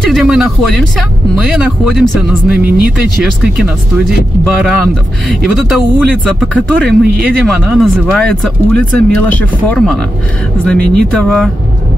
знаете, где мы находимся? Мы находимся на знаменитой чешской киностудии Барандов. И вот эта улица, по которой мы едем, она называется улица Милоша Формана, знаменитого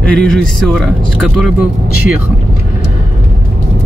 режиссера, который был чехом.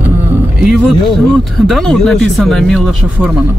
Э, И вот, Я вот. вот да, ну вот Милоша написано. Милоша Формана.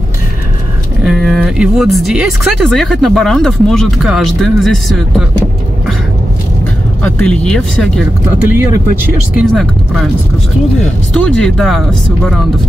Э, И вот здесь, кстати, заехать на Барандов может каждый. Здесь все это ателье всякие, как-то ательеры по-чешски, я не знаю, как это правильно сказать. Студия? Студии, да, все, Барандов.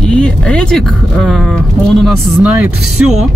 И Эдик, э, он у нас знает все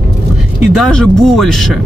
и даже больше.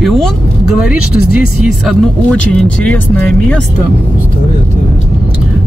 И он говорит, что здесь есть одно очень интересное место, Старый э,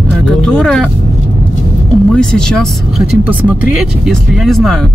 Да, которое мы сейчас хотим посмотреть. Если, я не знаю,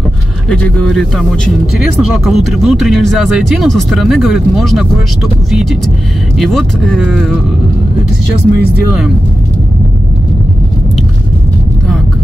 Эдик говорит, там очень интересно, жалко, внутрь, внутрь нельзя зайти, но со стороны, говорит, можно кое-что увидеть. И вот э, это сейчас мы и сделаем. Так.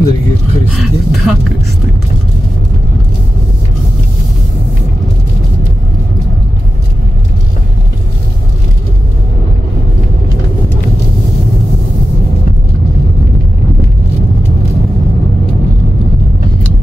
Дорогие кресты. Да, кресты.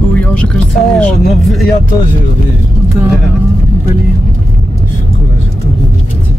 Ой, я уже, кажется, О, вижу. ну в- я тоже вижу. Да, блин. Куда же там видите?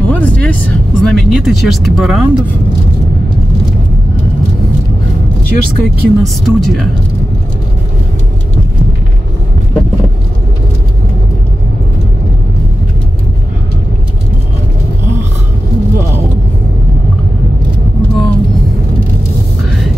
Вот здесь знаменитый чешский Барандов. Чешская киностудия.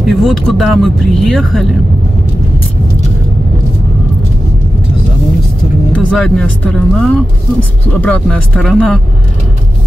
И вот куда мы приехали. Это задняя сторона. Это задняя сторона, с- обратная сторона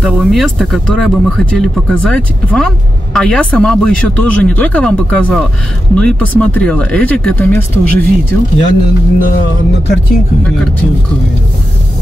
того места, которое бы мы хотели показать вам. А я сама бы еще тоже не только вам показала, но и посмотрела. Эдик это место уже видел. Я на, на, на картинках На картинках. видел.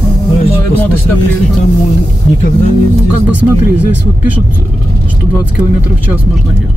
А Ну, если я думала, ты сюда посмотреть, если приезжал. там можно- никогда не Ну, здесь как бы смотри, здесь вот пишут, что 20 километров в час можно ехать.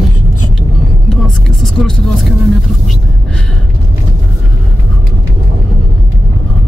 Значит, что? 20, ки- со скоростью 20 километров можно.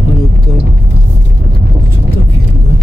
Вот там что-то видно.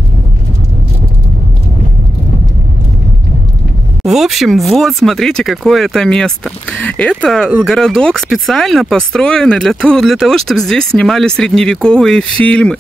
В общем, вот смотрите, какое это место. Это городок специально построенный для того, для того, чтобы здесь снимали средневековые фильмы.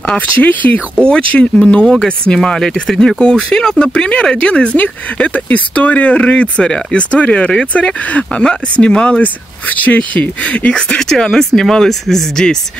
А в Чехии их очень много снимали, этих средневековых фильмов. Например, один из них – это «История рыцаря». «История рыцаря», она снималась в Чехии. И, кстати, она снималась здесь.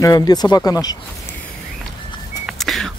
Э, Где собака наша?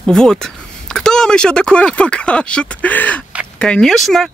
Вот. Кто вам еще такое покажет? Конечно,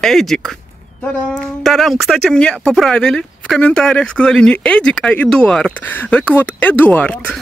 Эдик. Та-дам! Тарам, кстати, мне поправили в комментариях, сказали не Эдик, а Эдуард. Так вот, Эдуард.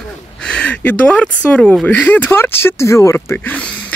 Эдуард суровый. Эдуард четвертый.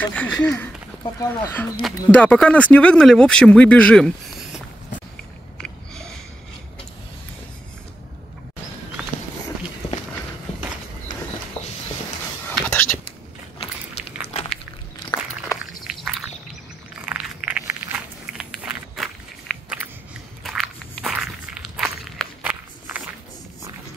Поспешим, пока нас не видно. Да, пока нас не выгнали, в общем, мы бежим.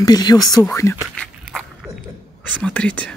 Там белье сохнет. Смотрите.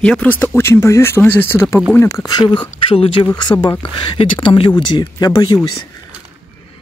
Я просто очень боюсь, что нас здесь сюда погонят, как вшивых шелудевых собак. Эдик, там люди. Я боюсь.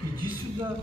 Иди сюда.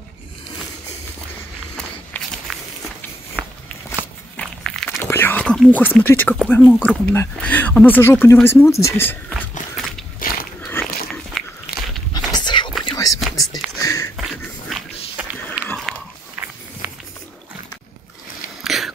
Бляха, муха, смотрите, какое оно огромное. Она за жопу не возьмут здесь. Она за жопу не возьмут здесь.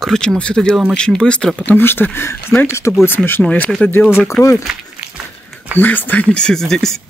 Короче, мы все это делаем очень быстро, потому что, знаете, что будет смешно? Если это дело закроют, мы останемся здесь.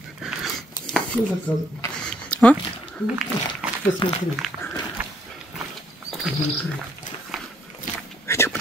Что? А? Посмотри.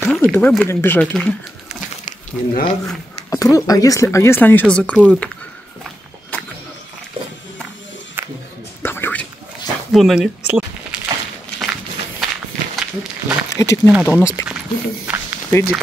Давай, давай будем бежать уже. Не надо. А, про- а если, а если они сейчас закроют? Там люди. Вон они. Эдик, не надо, он нас... Эдик.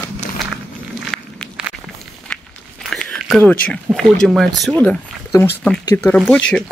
Короче, уходим мы отсюда, потому что там какие-то рабочие.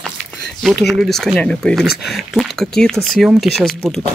Вот уже люди с конями появились. Тут какие-то съемки сейчас будут,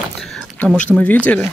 потому что мы видели.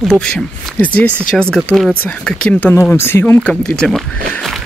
В общем, здесь сейчас готовятся к каким-то новым съемкам, видимо.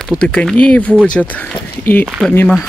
Тут и коней водят, и помимо...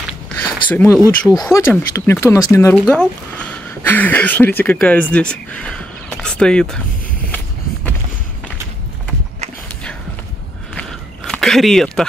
Все, мы лучше уходим, чтобы никто нас не наругал. Смотрите, какая здесь стоит карета.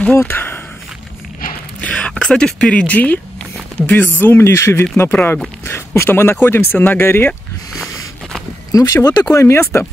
Вот. А, кстати, впереди безумнейший вид на Прагу. Потому что мы находимся на горе. Ну, в общем, вот такое место.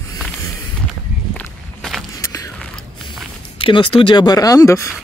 Киностудия Барандов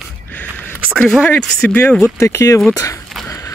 скрывает в себе вот такие вот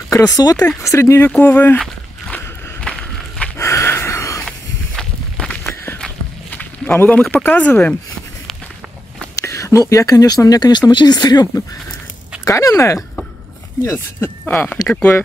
красоты средневековые. А мы вам их показываем. Ну, я, конечно, мне, конечно, очень стрёмно. Каменная? Нет, А, какое?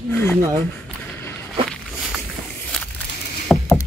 не знаю.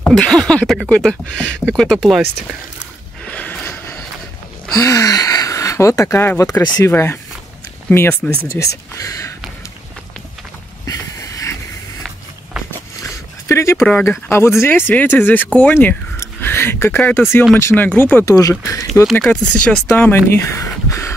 Да, это какой-то какой-то пластик. Вот такая вот красивая местность здесь. Впереди Прага. А вот здесь, видите, здесь кони. Какая-то съемочная группа тоже. И вот, мне кажется, сейчас там они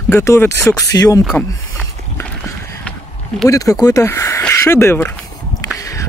готовят все к съемкам. Будет какой-то шедевр.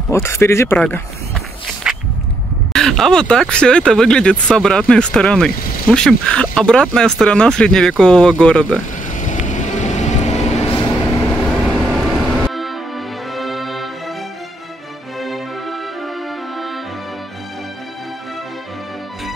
Вот впереди Прага. А вот так все это выглядит с обратной стороны. В общем, обратная сторона средневекового города.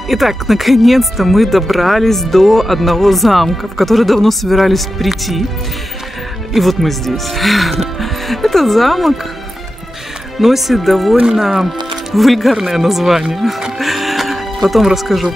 Итак, наконец-то мы добрались до одного замка, в который давно собирались прийти. И вот мы здесь. Этот замок носит довольно вульгарное название. Потом расскажу,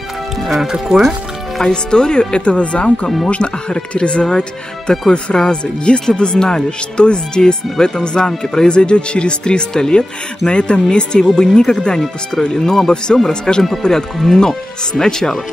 какое. А историю этого замка можно охарактеризовать такой фразой. Если вы знали, что здесь, в этом замке, произойдет через 300 лет, на этом месте его бы никогда не построили. Но обо всем расскажем по порядку. Но сначала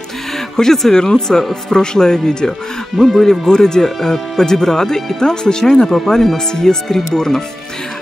хочется вернуться в прошлое видео. Мы были в городе э, Падибрады, и там случайно попали на съезд реборнов.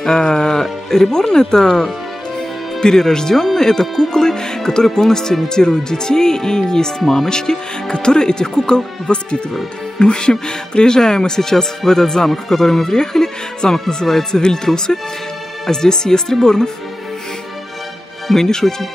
Э, реборн – это перерожденные, это куклы, которые полностью имитируют детей, и есть мамочки, которые этих кукол воспитывают. В общем, приезжаем мы сейчас в этот замок, в который мы приехали. Замок называется Вильтрусы, а здесь съезд реборнов. Мы не шутим.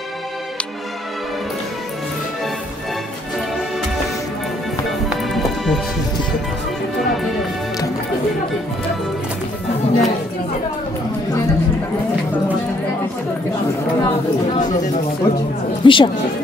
בבקשה.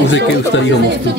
U řeky u starého mostu.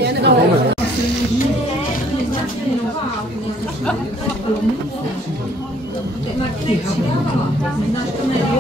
Martina přidávala, náš trenér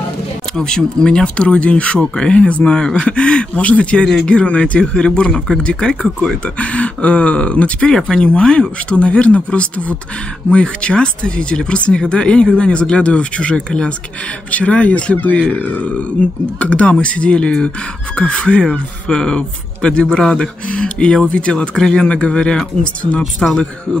В общем, у меня второй день шока, я не знаю. Может быть, я реагирую на этих реборнов как дикарь какой-то. Э, Но теперь я понимаю, что, наверное, просто вот мы их часто видели, просто никогда, я никогда не заглядываю в чужие коляски. Вчера, если бы, э, когда мы сидели в кафе, в, э, в Подибрадах, и я увидела, откровенно говоря, умственно отсталых э,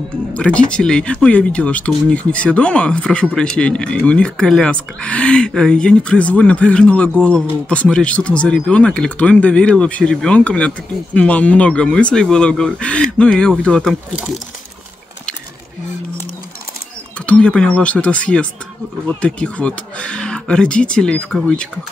родителей. Ну, я видела, что у них не все дома, прошу прощения, и у них коляска. Э, Я непроизвольно повернула голову посмотреть, что там за ребенок, или кто им доверил вообще ребенка. У меня так много мыслей было в голове. Ну, и я увидела там куклу. Потом я поняла, что это съезд вот таких вот родителей в кавычках.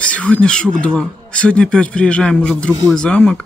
Сегодня шок 2. Сегодня опять приезжаем уже в другой замок.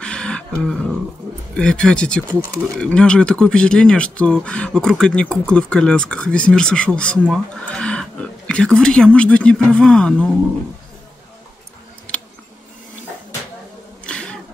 э, И опять эти куклы. У меня же такое впечатление, что вокруг одни куклы в колясках. Весь мир сошел с ума. Я говорю, я, может быть, не права, но...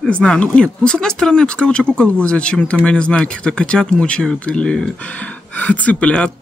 Не знаю, ну нет, ну с одной стороны, пускай лучше кукол возят, чем там, я не знаю, каких-то котят мучают или цыплят.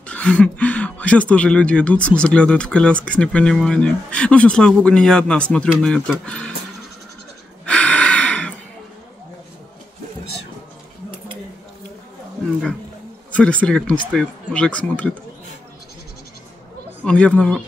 Сейчас тоже люди идут, заглядывают в коляски с непониманием. Ну, в общем, слава богу, не я одна смотрю на это. Да. Смотри, смотри, как он стоит. Мужик смотрит. Он явно...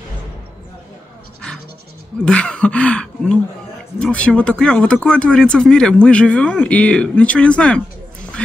Да. Ну, в общем, вот такое, вот такое творится в мире. Мы живем и ничего не знаем.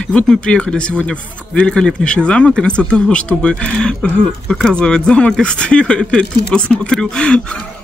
И вот мы приехали сегодня в великолепнейший замок, и вместо того, чтобы э, показывать замок, я стою и опять тут посмотрю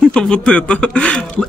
на вот это.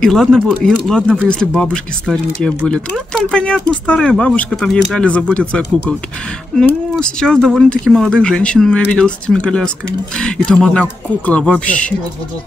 И ладно бы, и ладно бы, если бабушки старенькие были. Ну, там, понятно, старая бабушка, там ей дали заботиться о куколке. Ну, сейчас довольно-таки молодых женщин я видела с этими колясками. И там одна кукла вообще... Вот, вот, вот.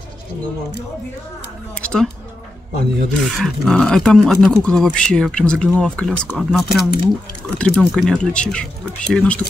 А, не, я думаю, что... А, а там одна кукла вообще прям заглянула в коляску. Одна прям, ну, от ребенка не отличишь. Вообще видно, что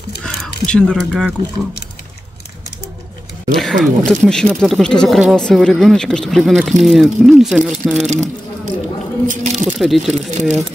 очень дорогая кукла. Вот этот мужчина только что закрывал своего ребеночка, чтобы ребенок не, ну, не замерз, наверное. Вот родители стоят.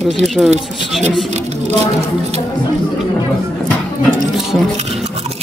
Разъезжаются сейчас. Все.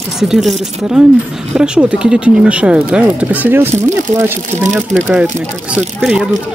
Посидели в ресторане. Хорошо, такие дети не мешают, да? Вот ты посидел с ним, он не плачет, тебя не отвлекает никак. Все, теперь едут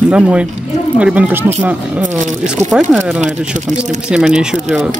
домой. Ну, ребенка же нужно э, искупать, наверное, или что там с ним, с ним они еще делают.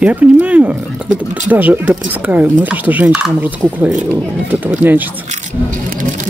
Я понимаю, бы даже допускаю мысль, что женщина может с куклой э, вот это вот нянчиться.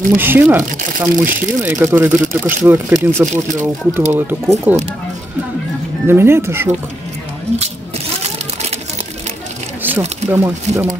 Мужчина, а там мужчина, и который, говорит, только что как один заботливо укутывал эту куклу. Для меня это шок. Все, домой, домой.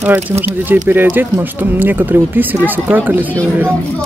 Давайте, нужно детей переодеть, может, там некоторые уписались, укакались, я уверен.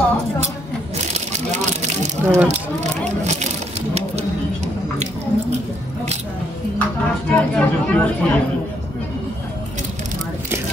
Давайте.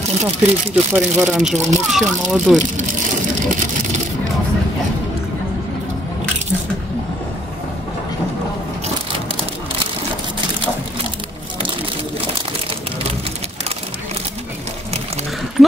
Вон там впереди идет парень в оранжевом, вообще молодой.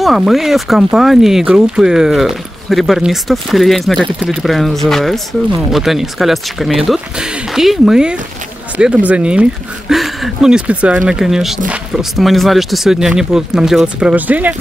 А мы в компании группы ребарнистов, или я не знаю, как эти люди правильно называются. Ну, вот они с колясочками идут. И мы следом за ними. Ну, не специально, конечно. Просто мы не знали, что сегодня они будут нам делать сопровождение.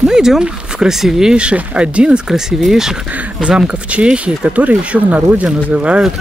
Мы идем в красивейший, один из красивейших замков Чехии, который еще в народе называют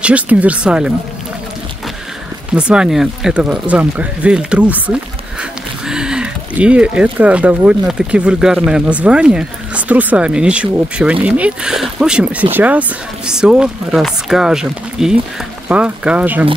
чешским Версалем. Название этого замка Вельтрусы. И это довольно-таки вульгарное название. С трусами ничего общего не имеет. В общем, сейчас все расскажем и покажем.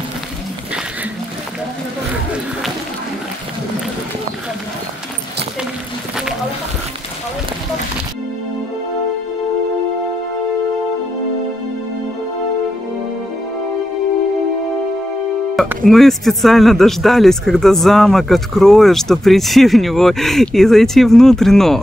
Мы специально дождались, когда замок откроют, чтобы прийти в него и зайти внутрь, но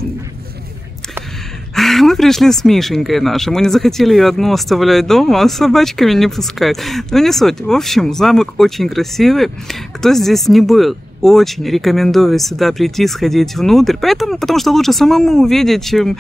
мы пришли с Мишенькой нашей. Мы не захотели ее одну оставлять дома, а с собачками не пускают. Ну, не суть. В общем, замок очень красивый. Кто здесь не был, очень рекомендую сюда прийти, сходить внутрь. Поэтому, потому что лучше самому увидеть, чем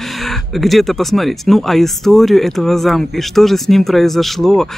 где-то посмотреть. Ну, а историю этого замка и что же с ним произошло,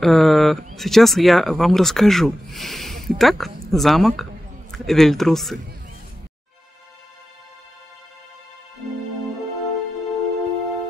э, сейчас я вам расскажу. Итак, замок Вельтрусы.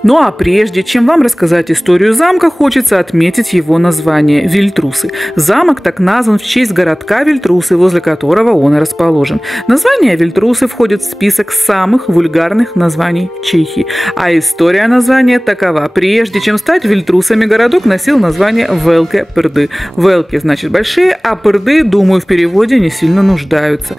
Ну а прежде, чем вам рассказать историю замка, хочется отметить его название – Вильтрусы. Замок так назван в честь городка Вильтрусы, возле которого он и расположен. Название Вильтрусы входит в список самых вульгарных названий Чехии. А история названия такова. Прежде чем стать Вильтрусами, городок носил название Велке-Пырды. Велки значит большие, а Пырды, думаю, в переводе не сильно нуждаются.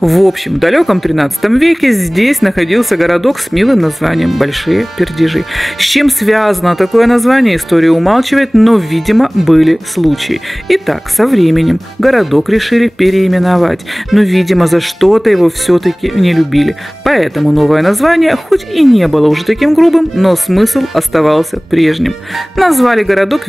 В общем, в далеком 13 веке здесь находился городок с милым названием Большие Пердежи. С чем связано такое название, история умалчивает, но, видимо, были случаи. Итак, со временем городок решили переименовать, но, видимо, за что-то его все-таки не любили. Поэтому новое название, хоть и не было уже таким грубым, но смысл оставался прежним. Назвали городок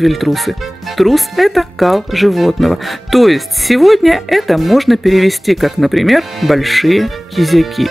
Вильтрусы. Трус – это кал животного. То есть сегодня это можно перевести как, например, большие языки.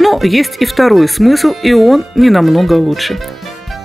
Но есть и второй смысл, и он не намного лучше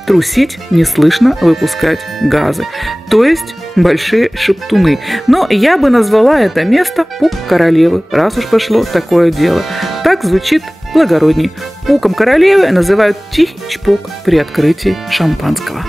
трусить, не слышно выпускать газы. То есть большие шептуны. Но я бы назвала это место пук королевы, раз уж пошло такое дело. Так звучит благородней. Пуком королевы называют тихий чпок при открытии шампанского.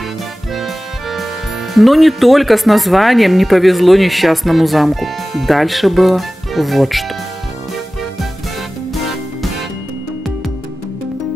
Но не только с названием не повезло несчастному замку. Дальше было вот что.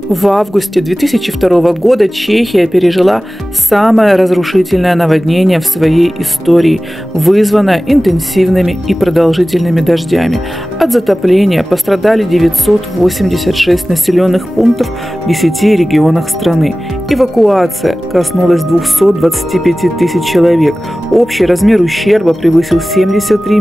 В августе 2002 года Чехия пережила самое разрушительное наводнение в своей истории, вызванное интенсивными и продолжительными дождями. От затопления пострадали 986 населенных пунктов в 10 регионах страны. Эвакуация коснулась 225 тысяч человек. Общий размер ущерба превысил 73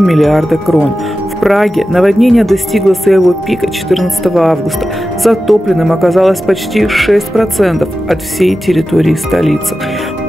миллиарда крон. В Праге наводнение достигло своего пика 14 августа. Затопленным оказалось почти 6% от всей территории столицы.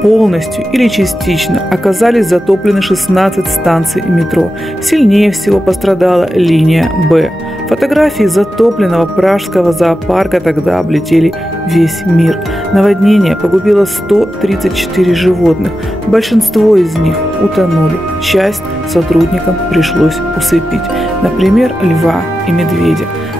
Полностью или частично оказались затоплены 16 станций метро. Сильнее всего пострадала линия «Б». Фотографии затопленного пражского зоопарка тогда облетели весь мир. Наводнение погубило 134 животных. Большинство из них утонули. Часть сотрудникам пришлось усыпить. Например, льва и медведя.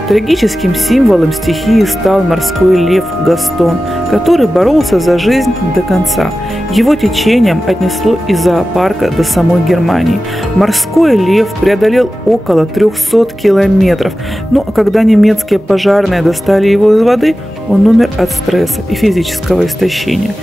Трагическим символом стихии стал морской лев Гастон, который боролся за жизнь до конца. Его течением отнесло из зоопарка до самой Германии. Морской лев преодолел около 300 километров, но когда немецкие пожарные достали его из воды, он умер от стресса и физического истощения.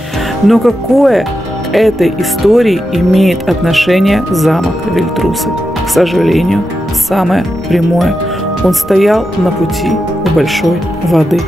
Но какое этой истории имеет отношение замок Вильтрусы? К сожалению, самое прямое. Он стоял на пути у большой воды.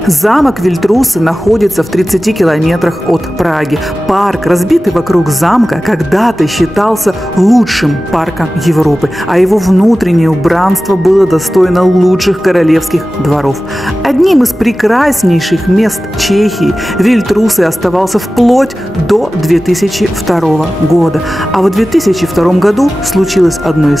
Замок Вильтрусы находится в 30 километрах от Праги. Парк, разбитый вокруг замка, когда-то считался лучшим парком Европы, а его внутреннее убранство было достойно лучших королевских дворов. Одним из прекраснейших мест Чехии Вильтрусы оставался вплоть до 2002 года. А в 2002 году случилось одно из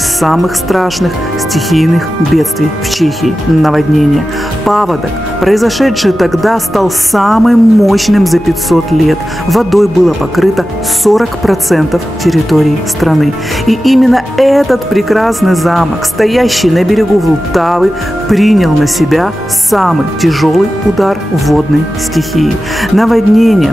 самых страшных стихийных бедствий в Чехии – наводнение. Паводок, произошедший Прошедший тогда стал самым мощным за 500 лет. Водой было покрыто 40% территории страны. И именно этот прекрасный замок, стоящий на берегу Волтавы, принял на себя самый тяжелый удар водной стихии. Наводнение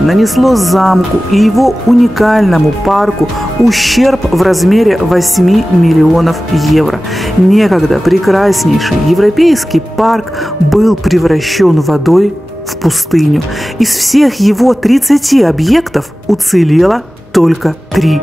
нанесло замку и его уникальному парку ущерб в размере 8 миллионов евро. Некогда прекраснейший европейский парк был превращен водой водой в пустыню. Из всех его 30 объектов уцелело только три.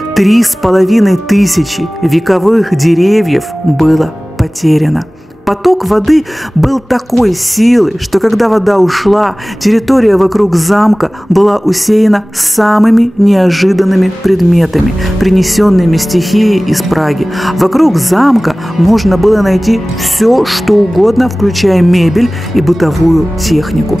Три с половиной тысячи вековых деревьев было потеряно. Поток воды был такой силы, что когда вода ушла, территория вокруг замка была усеяна самыми неожиданными предметами, принесенными стихией из Праги. Вокруг замка можно было найти все, что угодно, включая мебель и бытовую технику.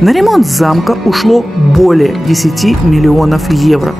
На ремонт замка ушло более 10 миллионов евро.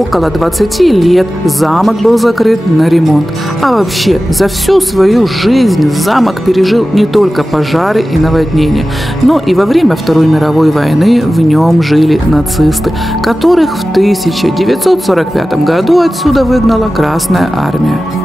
Около 20 лет замок был закрыт на ремонт. А вообще, за всю свою жизнь замок пережил не только пожары и наводнения, но и во время Второй мировой войны в нем жили нацисты, которых в 1945 году отсюда выгнала Красная Армия.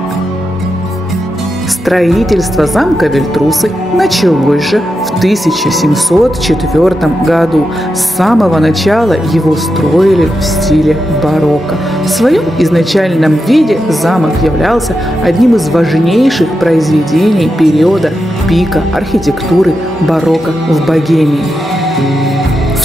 Строительство замка Вильтрусы началось же в 1704 году. С самого начала его строили в стиле барокко. В своем изначальном виде замок являлся одним из важнейших произведений периода пика архитектуры барокко в Богемии.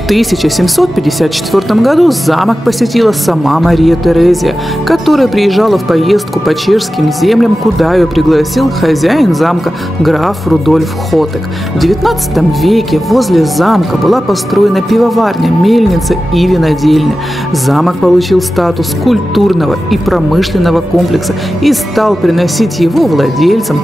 В 1754 году замок посетила сама Мария Терезия, которая приезжала в поездку по чешским землям, куда ее пригласил хозяин замка граф Рудольф Хотек. В XIX веке возле замка была построена пивоварня, мельница и винодельня. Замок получил статус культурного и промышленного комплекса и стал приносить его владельцам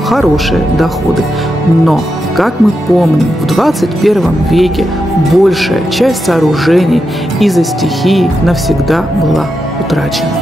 хорошие доходы. Но как мы помним, в 21 веке большая часть сооружений из-за стихии навсегда была утрачена.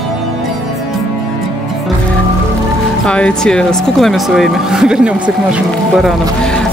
А эти с куклами своими, вернемся к нашим баранам,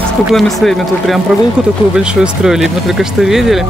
с куклами своими тут прям прогулку такую большую строили. Мы только что видели,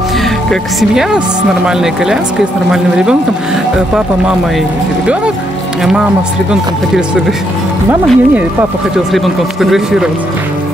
как семья с нормальной коляской, с нормальным ребенком, э, папа, мама и ребенок, а мама с ребенком хотели сфотографировать. Мама? Не, не, папа хотел с ребенком сфотографироваться.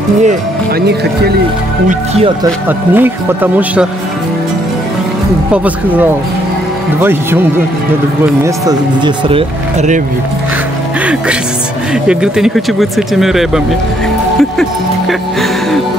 Не, они хотели уйти от, от них, потому что папа сказал, давай идем на, другое место, где с ревью. Я, говорит, я не хочу быть с этими рэбами.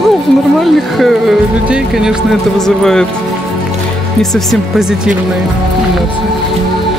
Ну, в нормальных э, людей, конечно, это вызывает не совсем позитивные эмоции.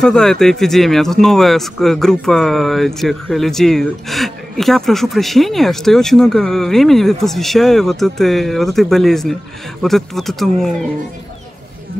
Господа, это эпидемия. Тут новая ск- группа этих людей. Я прошу прощения, что я очень много времени посвящаю вот этой, вот этой болезни, вот, эт- вот этому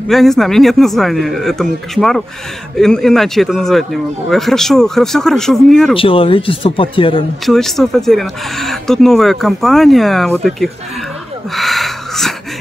я не знаю, у меня нет названия этому кошмару. Ин- иначе это назвать не могу. Я хорошо, все хорошо в меру. Человечество потеряно. Человечество потеряно. Тут новая компания вот таких.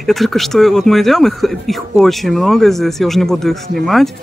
Я только что, вот мы идем, их, их очень много здесь, я уже не буду их снимать.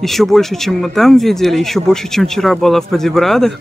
Еще больше, чем мы там видели, еще больше, чем вчера была в Падибрадах.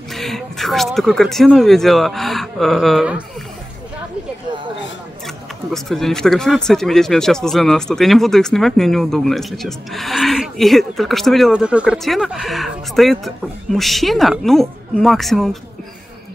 Я только что такую картину видела. Э, Господи, они фотографируются с этими детьми сейчас возле нас тут. Я не буду их снимать, мне неудобно, если честно. И только что видела такую картину. Стоит мужчина, ну, максимум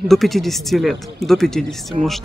до 50 лет, до 50, может,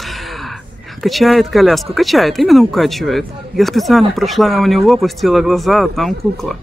качает коляску. Качает, именно укачивает. Я специально прошла мимо него, опустила глаза, а там кукла.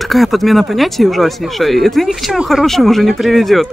Такая подмена понятий ужаснейшая. Это ни к чему хорошему уже не приведет.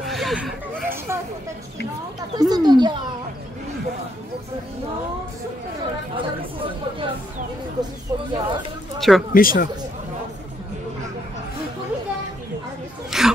Че? Миша,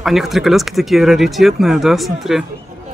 А некоторые коляски такие раритетные, да, смотри.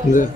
да.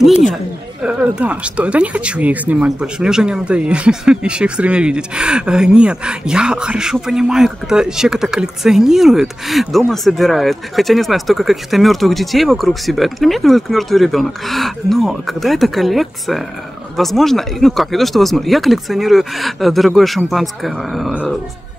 Не, не, э, да, что, да не хочу я их снимать больше, мне уже не надоели, еще их все время видеть. Э, нет, я хорошо понимаю, когда человек это коллекционирует, дома собирает, хотя не знаю, столько каких-то мертвых детей вокруг себя, это для меня это будет мертвый ребенок. Но когда это коллекция, возможно, ну как, не то, что возможно, я коллекционирую э, дорогое шампанское,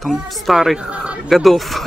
там, старых годов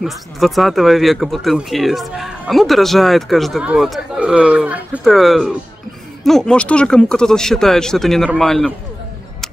20 века бутылки есть. Оно дорожает каждый год. Э, Это, ну, может, тоже кому кто-то считает, что это ненормально.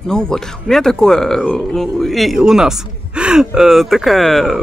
Ну вот, у меня такое, э, и у нас э, такая,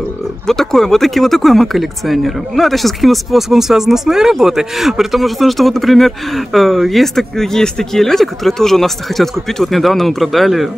вот такое, вот такие, вот такое мы коллекционируем. Ну, это сейчас каким-то способом связано с моей работой. При том, что, что вот, например, есть, есть такие люди, которые тоже у нас хотят купить. Вот недавно мы продали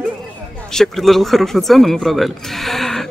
Человек предложил хорошую цену, мы продали.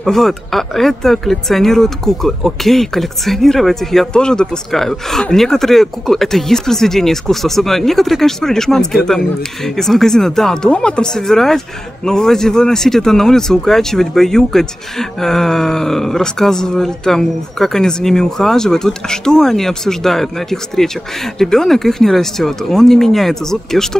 Вот. А это коллекционируют куклы. Окей, коллекционировать их я тоже допускаю. Некоторые куклы, это и есть произведение искусства. Особенно некоторые, конечно, смотрю, дешманские там из магазина. Да, дома там собирать, но выводи- выносить это на улицу, укачивать, баюкать, э, рассказывали там, как они за ними ухаживают. Вот что они обсуждают на этих встречах? Ребенок их не растет, он не меняется. Зубки, что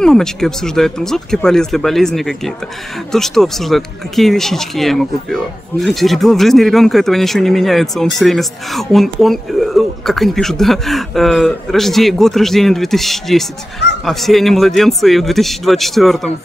мамочки обсуждают? Там зубки полезли, болезни какие-то. Тут что обсуждают? Какие вещички я ему купила? Знаете, ребен- в жизни ребенка этого ничего не меняется. Он все время, он, он э, как они пишут, да, э, рожде- год рождения 2010, а все они младенцы и в 2024.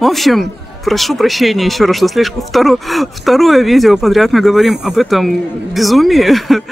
В общем, прошу прощения еще раз, что слишком второе, второе видео подряд мы говорим об этом безумии.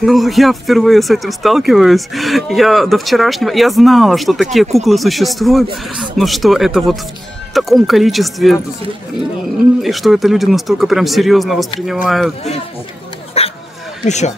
Ну, я впервые с этим сталкиваюсь. Я до вчерашнего... Я знала, что такие куклы существуют, но что это вот таком количестве, и что это люди настолько прям серьезно воспринимают, Миша,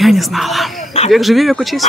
я не знала. Век живи, век учись.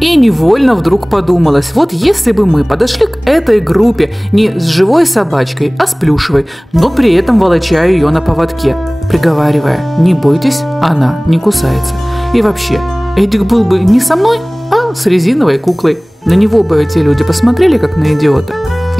И невольно вдруг подумалось, вот если бы мы подошли к этой группе не с живой собачкой, а с плюшевой, но при этом волоча ее на поводке, приговаривая, не бойтесь, она не кусается. И вообще, Эдик был бы не со мной, а с резиновой куклой. На него бы эти люди посмотрели как на идиота.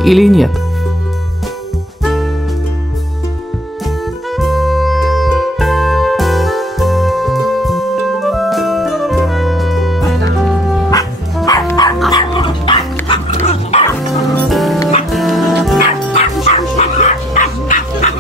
Или нет?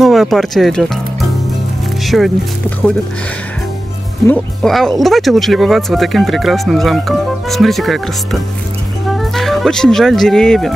Новая партия идет. Еще одни подходят. Ну, а давайте лучше любоваться вот таким прекрасным замком. Смотрите, какая красота. Очень жаль деревья,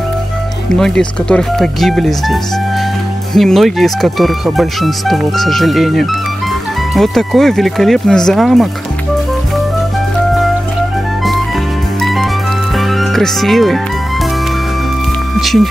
многие из которых погибли здесь. Не многие из которых, а большинство, к сожалению. Вот такой великолепный замок. Красивый. Очень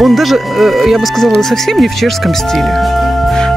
он даже, э, я бы сказала, совсем не в чешском стиле,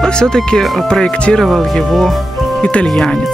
но все-таки проектировал его итальянец.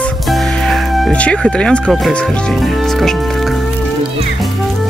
Чех итальянского происхождения, скажем так.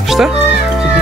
Что?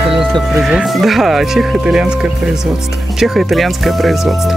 Итальянское производство. Да, чех-итальянское производство. Чехо-итальянское производство.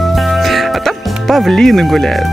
А там павлины гуляют.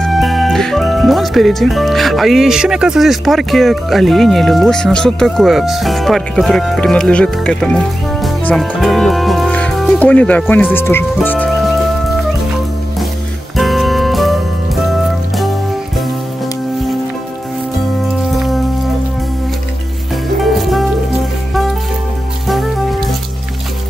Ну, он впереди. А еще, мне кажется, здесь в парке олени или лоси, ну что-то такое в парке, который принадлежит к этому замку. Кони, да, кони здесь тоже ходят.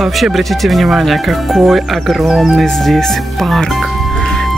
А вообще обратите внимание, какой огромный здесь парк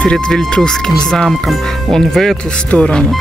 перед Вильтрусским замком. Он в эту сторону,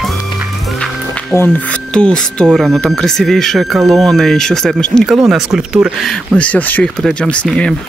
он в ту сторону. Там красивейшие колонны еще стоят. Не колонны, а скульптуры. Мы сейчас еще их подойдем, снимем.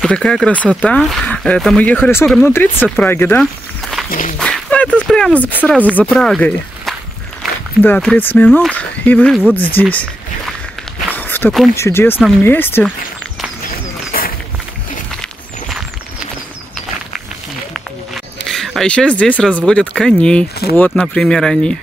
Вот такая красота. Это мы ехали сколько? Ну, 30 от Праги, да? Ну, это прямо сразу за Прагой. Да, 30 минут. И вы вот здесь. В таком чудесном месте. А еще здесь разводят коней. Вот, например, они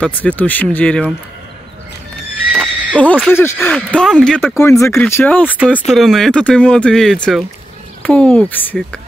под цветущим деревом. О, слышишь, там где-то конь закричал с той стороны, этот ему ответил. Пупсик.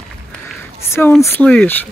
Все он слышит.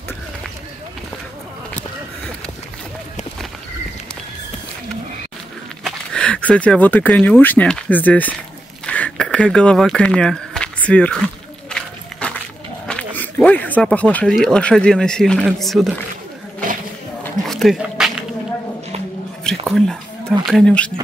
Кстати, а вот и конюшня здесь. Какая голова коня сверху. Ой, запах лошади, лошадиный сильный отсюда. Ух ты. Прикольно. Там конюшня.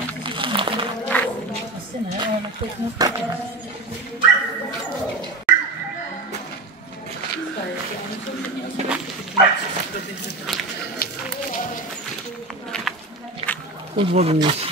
Вот вот вместе.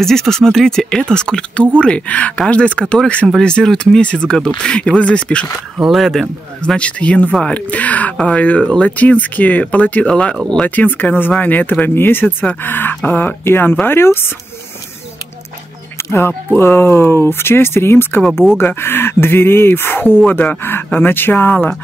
А здесь посмотрите, это скульптуры, каждая из которых символизирует месяц году. И вот здесь пишут «леден», значит январь. А, латинский, лати, латинское название этого месяца «Ианвариус», а, э, в честь римского бога дверей, входа, начала,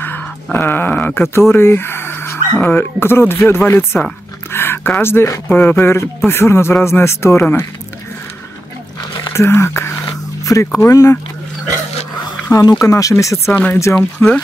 а, который, у которого два лица. Каждый повернут в разные стороны. Так, прикольно. А ну-ка наши месяца найдем, да?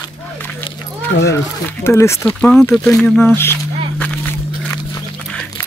Это листопад, это не наш.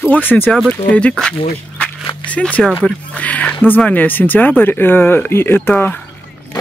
О, сентябрь, Эдик. Сентябрь. Название сентябрь э, это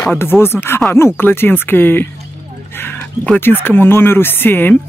отвоз... А, ну, к латинской к латинскому номеру 7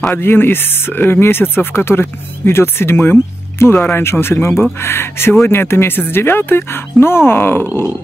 один из э, месяцев, который идет седьмым. Ну да, раньше он седьмым был. Сегодня это месяц девятый, но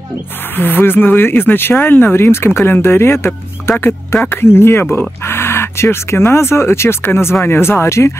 в, изначально в римском календаре так, так, и так не было. Чешский назв, чешское название Зари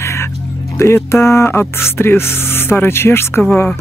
это от старочешского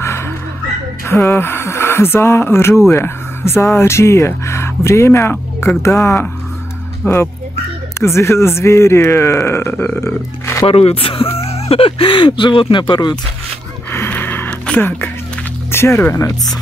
э, «заруе», «зарие», время, когда э, звери э, поруются, животные поруются. Так, червенец,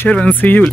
червенец июль,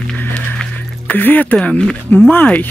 кветен, май.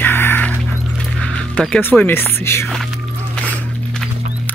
Так, я свой месяц ищу.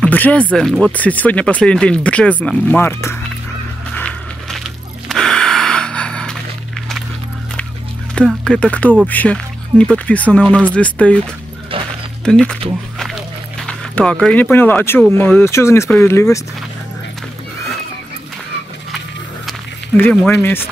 Бжезен. Вот сегодня последний день Бжезна, март. Так, это кто вообще не подписанный у нас здесь стоит? Это никто. Так, а я не поняла, а что, что за несправедливость? Где мой месяц?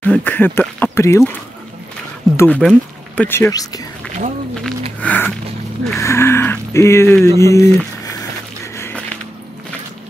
Так, это апрел. Дубен по-чешски. И, и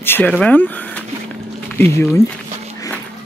червен, июнь.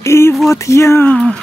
И вот я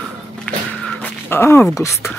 август.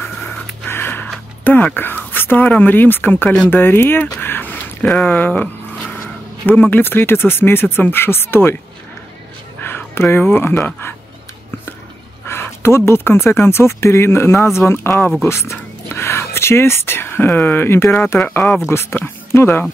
Так, в старом римском календаре э, вы могли встретиться с месяцем шестой. Про его, да. Тот был в конце концов назван Август в честь э, императора Августа. Ну да.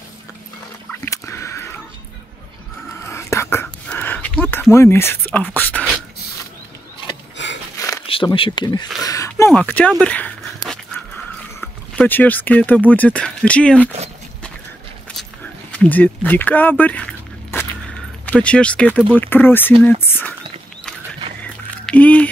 Так, вот мой месяц август. Что там еще какие месяцы? Ну, октябрь. По-чешски это будет Рен. Декабрь. По-чешски это будет просинец. И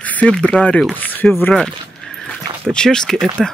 феврариус, февраль. По-чешски это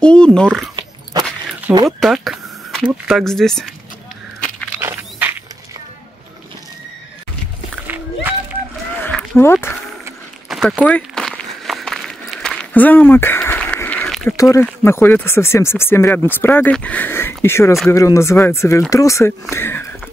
унор. Вот так. Вот так здесь. Вот такой замок, который находится совсем-совсем рядом с Прагой. Еще раз говорю, называется Вильтрусы.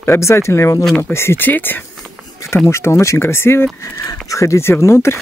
Обязательно его нужно посетить, потому что он очень красивый. Сходите внутрь.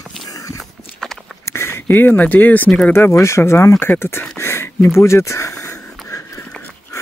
И надеюсь, никогда больше замок этот не будет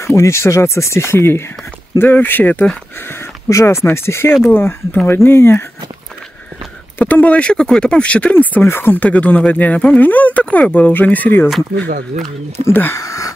уничтожаться стихией. Да вообще, это ужасная стихия была, наводнение. Потом было еще какое-то, помню, в 14 или в каком-то году наводнение, помню? Ну, такое было, уже несерьезно. Ну да, были. Да,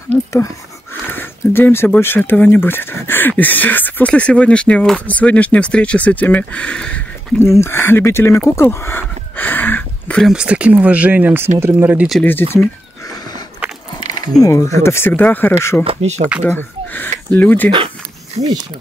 это... Надеемся, больше этого не будет. И сейчас, после сегодняшнего, сегодняшней встречи с этими любителями кукол, прям с таким уважением смотрим на родителей с детьми. Ну, это, это всегда хорошо. Миша, да. Люди Миша.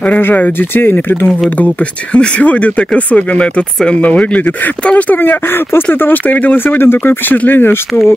Рожают детей и не придумывают глупости. Но сегодня так особенно это ценно выглядит. Потому что у меня после того, что я видела сегодня, такое впечатление, что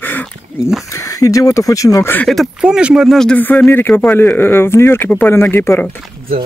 идиотов очень много. Это помнишь, мы однажды в Америке попали, э, в Нью-Йорке попали на гей-парад? Да.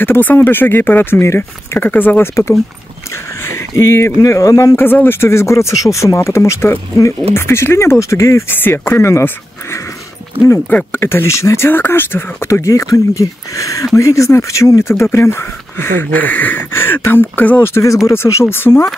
Это был самый большой гей-парад в мире, как оказалось потом. И нам казалось, что весь город сошел с ума, потому что впечатление было, что геи все, кроме нас. Ну, как, это личное дело каждого, кто гей, кто не гей. Но я не знаю, почему мне тогда прям... Там казалось, что весь город сошел с ума,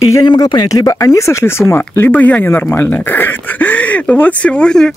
и я не могла понять, либо они сошли с ума, либо я ненормальная какая-то. Вот сегодня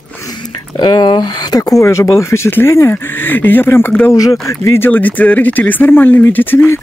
э, такое же было впечатление. И я прям, когда уже видела родителей с нормальными детьми,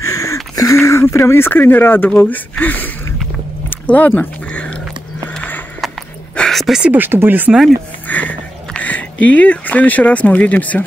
прям искренне радовалась. Ладно. Спасибо, что были с нами. И в следующий раз мы увидимся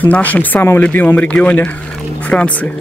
в нашем самом любимом регионе Франции,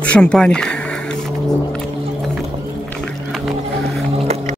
в Шампане.